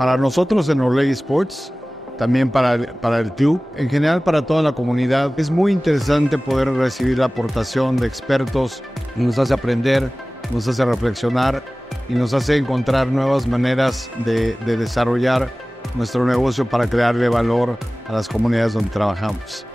para nosotros en Orley Sports, también para el, para el club, en general para toda la comunidad, es muy interesante poder recibir la aportación de expertos, nos hace aprender, nos hace reflexionar y nos hace encontrar nuevas maneras de, de desarrollar nuestro negocio para crearle valor a las comunidades donde trabajamos.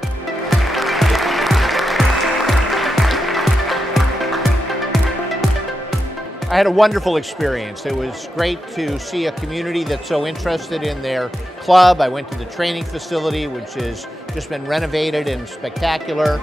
I had a wonderful experience. It was great to see a community that's so interested in their club. I went to the training facility, which has just been renovated and spectacular.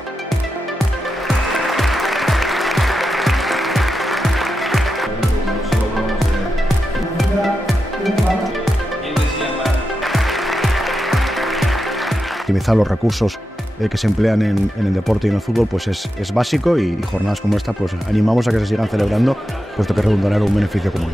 Los recursos eh, que se emplean en, el deporte y en el fútbol pues es, es básico y, jornadas como esta pues animamos a que se sigan celebrando puesto que redundará en un beneficio común.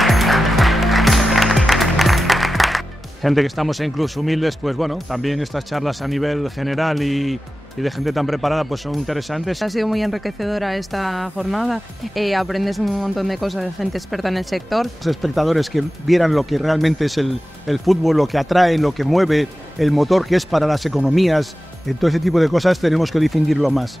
Gente que estamos en clubs humildes, pues bueno, también estas charlas a nivel general y, y de gente tan preparada pues son interesantes. Ha sido muy enriquecedora esta jornada, eh, aprendes un montón de cosas de gente experta en el sector. Los espectadores que vieran lo que realmente es el, el fútbol, lo que atrae, lo que mueve, el motor que es para las economías, en todo ese tipo de cosas tenemos que difundirlo más.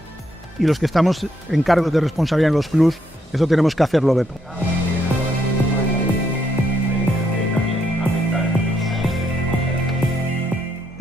Y los que estamos en cargos de responsabilidad en los clubs, eso tenemos que hacerlo, Beto.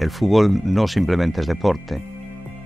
El fútbol no simplemente es deporte.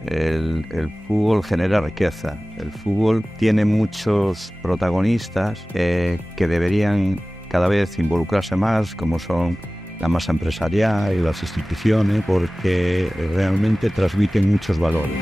El, fútbol genera riqueza. El fútbol tiene muchos protagonistas eh, que deberían cada vez involucrarse más, como son la masa empresarial y las instituciones, porque realmente transmiten muchos valores.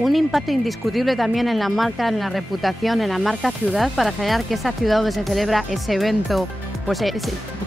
Un impacto indiscutible también en la marca, en la reputación, en la marca ciudad, para generar que esa ciudad donde se celebra ese evento pues eh,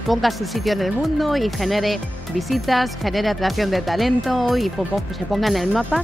ponga su sitio en el mundo y genere visitas, genere atracción de talento y pues, se ponga en el mapa.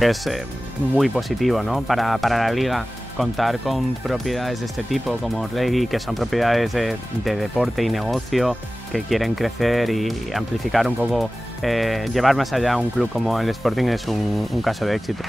Es eh, muy positivo ¿no? para, para, la liga contar con propiedades de este tipo como Reggae, que son propiedades de, de, deporte y negocio que quieren crecer y amplificar un poco, eh, llevar más allá un club como el Sporting es un, un caso de éxito.